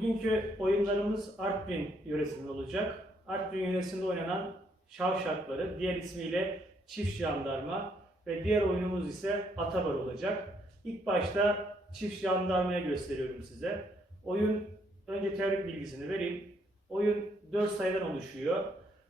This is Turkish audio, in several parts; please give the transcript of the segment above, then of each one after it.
Bugünkü oyunlarımız Artvin yöresinde olacak. Artvin yöresinde oynanan şavşakları, diğer ismiyle çift jandarma ve diğer oyunumuz ise Atabar olacak. İlk başta çift jandarmaya gösteriyorum size. Oyun, önce teorik bilgisini vereyim. Oyun 4 sayıdan oluşuyor.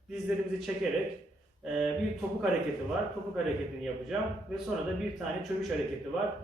Dizlerimizi çekerek e, bir topuk hareketi var. Topuk hareketini yapacağım ve sonra da bir tane çömüş hareketi var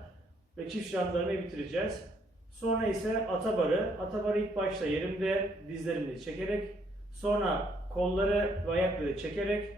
ve çift jandarmayı bitireceğiz. Sonra ise atabarı. Atabarı ilk başta yerimde dizlerimi çekerek, sonra kolları ve ayakları çekerek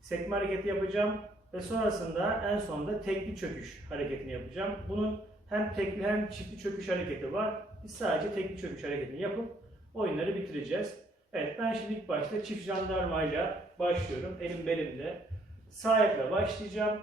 sekme hareketi yapacağım ve sonrasında en sonunda tekli çöküş hareketini yapacağım. Bunun hem tekli hem çiftli çöküş hareketi var. Biz sadece tekli çöküş hareketini yapıp oyunları bitireceğiz. Evet ben şimdi ilk başta çift jandarmayla başlıyorum. Elim belimde. Sağ ayakla başlayacağım.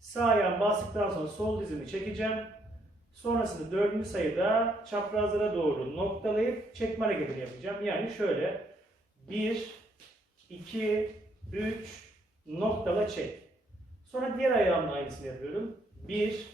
Sağ ayağımı bastıktan sonra sol dizimi çekeceğim. Sonrasında dördüncü sayıda çaprazlara doğru noktalayıp çekme hareketini yapacağım. Yani şöyle 1, 2, 3 noktala çek. Sonra diğer ayağımla aynısını yapıyorum. 1,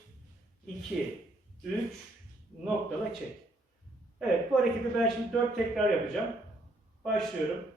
2, 3 noktala çek. Evet bu hareketi ben şimdi 4 tekrar yapacağım. Başlıyorum.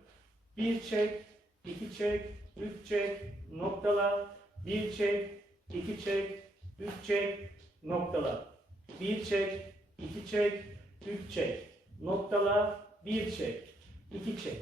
1 çek, 2 çek, 3 çek, noktala, 1 çek, 2 çek, 3 çek, noktala. 1 çek, 2 çek, 3 çek, noktala, 1 çek, 2 çek,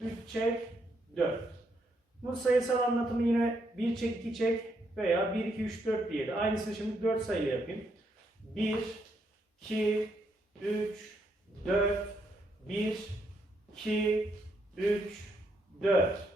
3 çek, 4. Bu sayısal anlatımı yine 1 çek, 2 çek veya 1, 2, 3, 4 diye de aynısını şimdi 4 sayılı yapayım. 1, 2, 3, 4, 1, 2, 3, 4,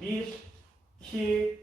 1, 2,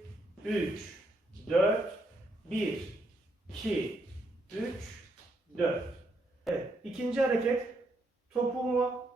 3, 4, 1, 2, 3, 4. Evet, ikinci hareket topuğumu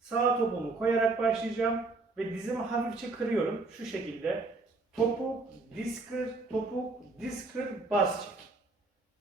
sağ topuğumu koyarak başlayacağım ve dizimi hafifçe kırıyorum şu şekilde. Topuk, diz kır, topuk, diz kır, bas çek.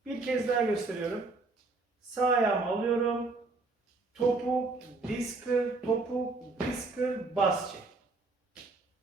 Bir kez daha gösteriyorum. Sağ ayağımı alıyorum. Topuk, diz kır, topuk, diz kır, bas çek.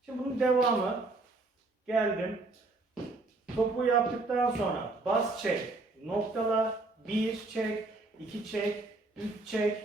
Şimdi bunun devamı. Geldim. Topuğu yaptıktan sonra bas çek, noktala, bir çek, iki çek, üç çek,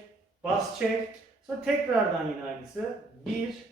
bas çek. Sonra tekrardan yine aynısı. Bir,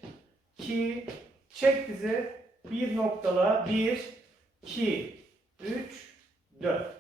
iki, çek dizi, bir noktala, bir, iki, üç, dört.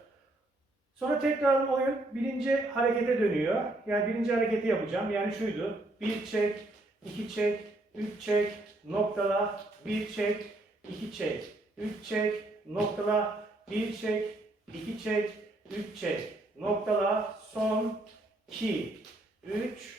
Sonra tekrar oyun birinci harekete dönüyor. Yani birinci hareketi yapacağım. Yani şuydu. Bir çek, iki çek, üç çek, noktala, bir çek, iki çek, üç çek, noktala, bir çek, iki çek, üç çek, noktala, son, iki, üç,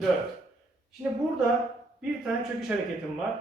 dört. Şimdi burada bir tane çöküş hareketim var.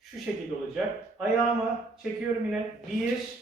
Şu şekilde olacak. Ayağımı çekiyorum yine. Bir,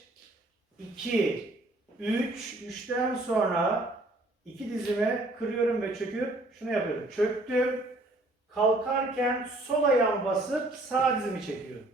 iki, üç. Üçten sonra iki dizime kırıyorum ve çöküp şunu yapıyorum. Çöktüm. Kalkarken sol ayağım basıp sağ dizimi çekiyorum.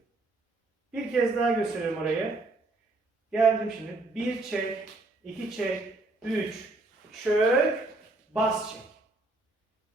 Bir kez daha gösteriyorum orayı. Geldim şimdi. Bir çek, iki çek, üç, çök, bas çek.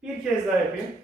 Bir kez daha yapayım.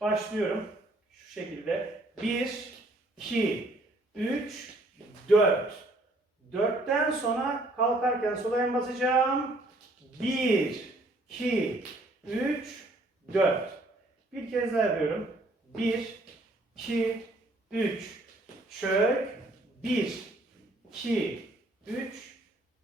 Başlıyorum. Şu şekilde. Bir, iki, üç, dört. Dörtten sonra kalkarken sol ayağımı basacağım. Bir, iki, üç, dört. Bir kez daha yapıyorum. Bir, iki, üç, çök, bir, 2, 3,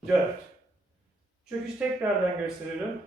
4. Çöküş tekrardan gösteriyorum.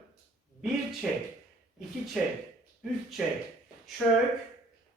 1 çek, 2 çek, 3 çek, çök.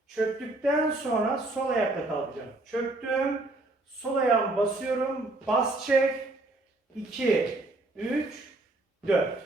Çöktükten sonra sol ayakta kalacağım. Çöktüm, sol ayağımı basıyorum, bas çek, 2, 3, 4.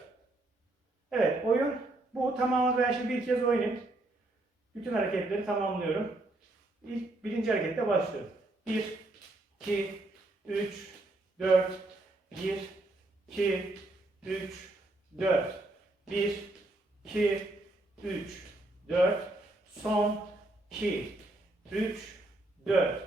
Evet oyun bu. Tamamı ben şimdi bir kez oynayayım. Bütün hareketleri tamamlıyorum. İlk birinci harekette başlıyorum. 1, 2, 3, 4, 1, 2, 3, 4, 1, 2, 3, 4, son, 2, 3, 4.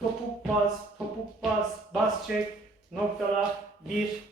Topuk bas, topuk bas, bas çek, noktala, 1,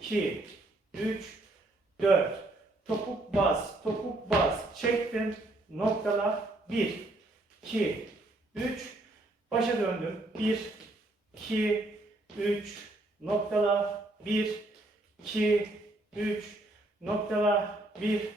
2, 3, 4. Topuk bas, topuk bas, çektim, noktala, 1, 2, 3, başa döndüm, 1, 2, 3, noktala, 1, 2, 3, noktala, 1,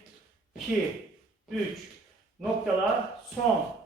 2, 3, noktala, son,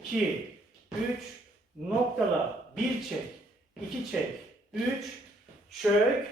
2, 3, noktala, 1 çek, 2 çek, 3, çök,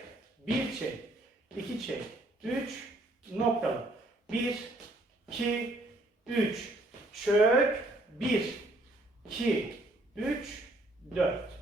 1 çek, 2 çek, 3, noktala, 1, 2, 3, çök, 1, 2, 3, 4.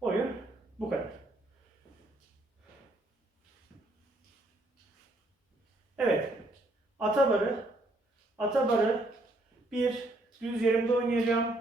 Oyun bu kadar. Evet. Atabarı. Atabarı bir düz yerimde oynayacağım.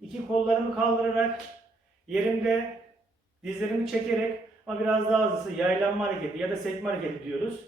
İki kollarımı kaldırarak yerimde dizlerimi çekerek ama biraz daha hızlısı yaylanma hareketi ya da sekme hareketi diyoruz.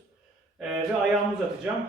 Ee, ve ayağımı uzatacağım.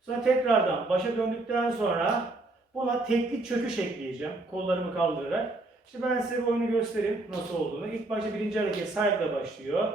Sonra tekrardan başa döndükten sonra buna tekli çöküş ekleyeceğim. Kollarımı kaldırarak. Şimdi ben size bu oyunu göstereyim nasıl olduğunu. İlk başta birinci hareket ile başlıyor.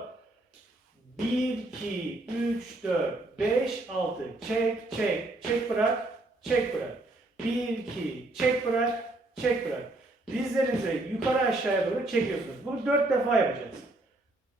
1, 2, 3, 4, 5, 6. Çek, çek, çek bırak, çek bırak. 1, 2, çek bırak, çek bırak. Dizlerinizi yukarı aşağıya doğru çekiyorsunuz. Bunu 4 defa yapacağız.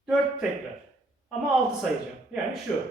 4 tekrar. Ama 6 sayacağım. Yani şu.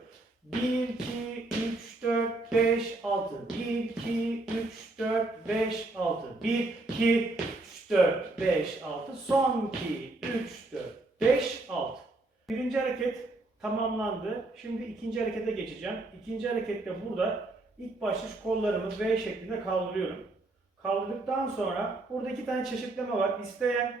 1, 2, 3, 4, 5, 6. 1, 2, 3, 4, 5, 6. 1, 2, 3, 4, 5, 6. Son 2, 3, 4, 5, 6. Birinci hareket tamamlandı. Şimdi ikinci harekete geçeceğim. İkinci harekette burada ilk başta şu kollarımı V şeklinde kaldırıyorum. Kaldırdıktan sonra burada iki tane çeşitleme var. İsteyen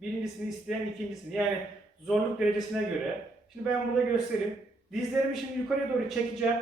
birincisini, isteyen ikincisini. Yani zorluk derecesine göre. Şimdi ben burada göstereyim. Dizlerimi şimdi yukarıya doğru çekeceğim.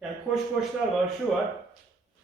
Yani koş koşlar var, şu var.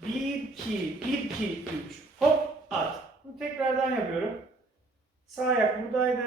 1, 2, 1, 2, 3. Hop, at. Bunu tekrardan yapıyorum. Sağ ayak buradaydı.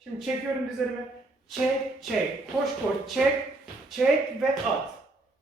Şimdi çekiyorum dizlerimi. Çek, çek. Koş, koş. Çek, çek ve at.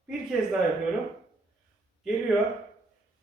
Bir kez daha yapıyorum. Geliyor.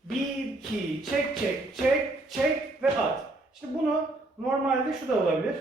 1, 2, çek, çek, çek, çek ve at. Şimdi bunu normalde şu da olabilir.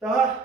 Daha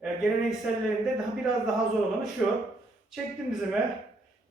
e, geleneksellerinde daha biraz daha zor olanı şu. Çektim dizime.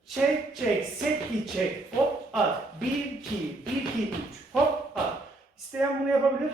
Çek, çek, seki çek, hop at. 1, 2, 1, 2, 3, hop at. İsteyen bunu yapabilir.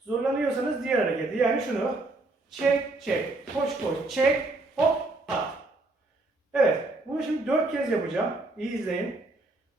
Zorlanıyorsanız diğer hareketi yani şunu çek çek koş koş çek hop at. Evet bunu şimdi dört kez yapacağım. İyi izleyin.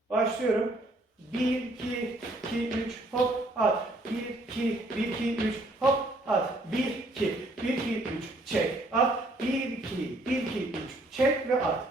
Başlıyorum. 1 2 2 3 hop at. 1 2 1 2 3 hop at. 1 2 1 2 3 çek at. 1 2 1 2 3 çek ve at.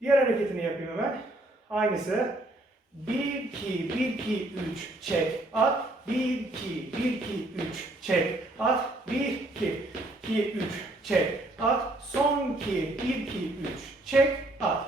Diğer hareketini yapayım hemen. Aynısı. 1 2 1 2 3 çek at. 1 2 1 2 3 çek at. 1 2 2 3 çek at. Son 2 1 2 3 çek at.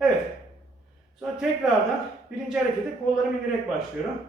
Evet. Sonra tekrardan birinci harekete kollarımı indirerek başlıyorum.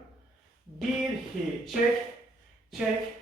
1 2 çek çek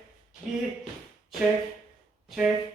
1 çek çek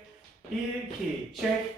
1 2 çek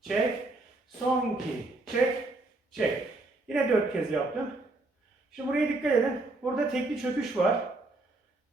çek son 2 çek çek. Yine 4 kez yaptım. Şimdi buraya dikkat edin. Burada tekli çöküş var.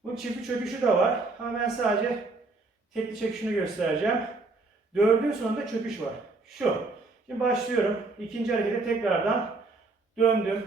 Bunun çiftli çöküşü de var. Ama ben sadece tekli çöküşünü göstereceğim. Dördün sonunda çöküş var. Şu. Şimdi başlıyorum. İkinci harekete tekrardan döndüm.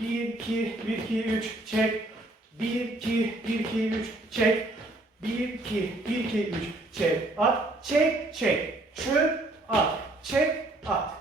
1, 2, 1, 2, 3, çek. 1, 2, 1, 2, 3, çek. 1, 2, 1, 2, 3, çek. At, çek, çek. Çök, at. Çek, at.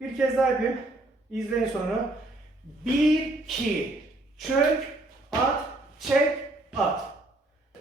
Bir kez daha yapayım. İzleyin sonra. 1, 2, çök, at, çek, at.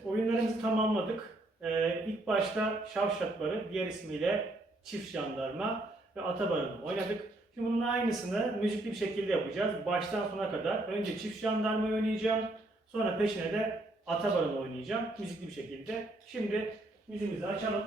Oyunlarımızı tamamladık. Ee, ilk başta şavşatları, diğer ismiyle çift jandarma ve atabarını oynadık. Şimdi bunun aynısını müzikli bir şekilde yapacağız. Baştan sona kadar. Önce çift jandarmayı oynayacağım. Sonra peşine de atabarını oynayacağım. Müzikli bir şekilde. Şimdi müziğimizi açalım.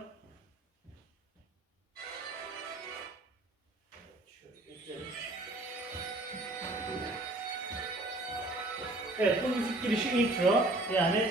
Evet bu müzik girişi intro. Yani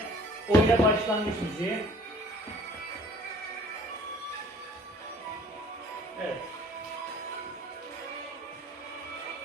oyuna başlangıç müziği. Evet.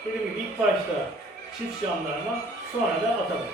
Dediğim gibi ilk başta çift jandarma, sonra da atabar.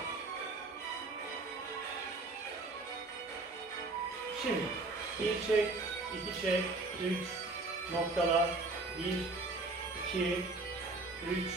Şimdi bir çek, iki çek, üç noktalar, bir, iki, üç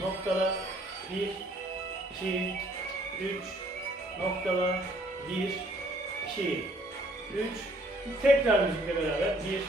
noktalar, bir, iki, üç noktalar, bir, iki, üç. Tekrar müzikle beraber bir,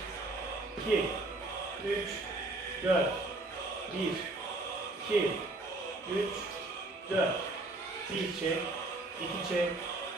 2, 3, 4, 1, 2, 3, 4. 1 çek, 2 çek,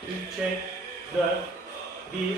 3 çek, 4, 1,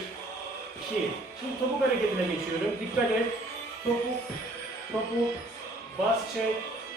2. Şimdi topuk hareketine geçiyorum. Dikkat et. Topuk, topuk, bas çek,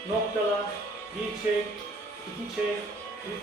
noktala, 1 çek, 2 çek,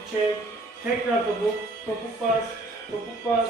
3 çek, tekrar topuk, topuk bas, topuk bas,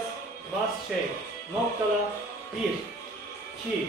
bas çek, noktala, 1, 2,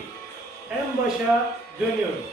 en başa dönüyorum.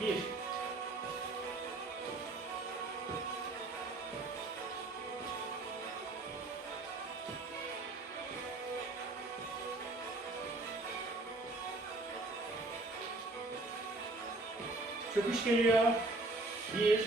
1, Çöküş geliyor. 1,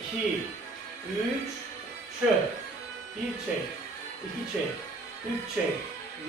2, 3, çök. 1 çek, 2 çek, 3 çek.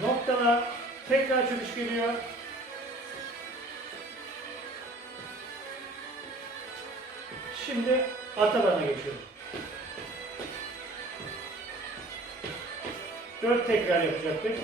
Noktala. Tekrar çöküş geliyor. Şimdi Ataban'a geçiyorum. 4 tekrar yapacaktık.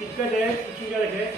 Dikkat et. ikinci hareket.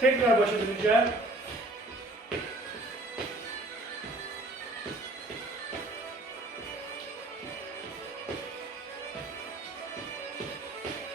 Tekrar başa döneceğim.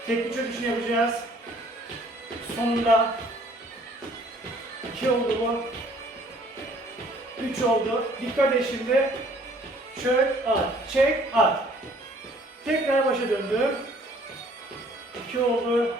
Tekli çöküşünü yapacağız. Sonunda 2 oldu bu. 3 oldu. Dikkat et şimdi. Çök, at. Çek, at. Tekrar başa döndüm. 2 oldu.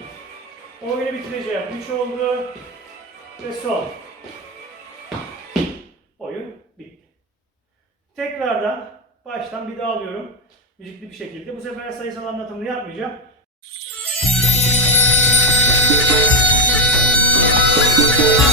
Oyunu bitireceğim. 3 oldu. Ve son. Oyun bitti. Tekrardan baştan bir daha alıyorum. Müzikli bir şekilde. Bu sefer sayısal anlatımını yapmayacağım. Thank